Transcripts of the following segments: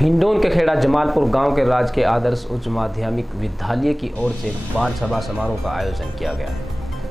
हिंडोन के खेड़ा जमालपुर गाँव के राज के आदर्श उच्च माध्यमिक विद्यालय की ओर से बाल सभा समारोह का आयोजन किया गया।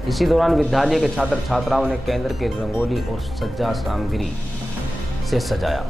इसी दौरान विद्यालय के छात्र छात्राओं ने केंद्र के रंगोली और सज्जा सामग्री से सजाया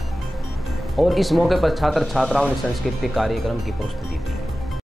और इस मौके पर छात्र छात्राओं ने सांस्कृतिक कार्यक्रम की प्रस्तुति दी।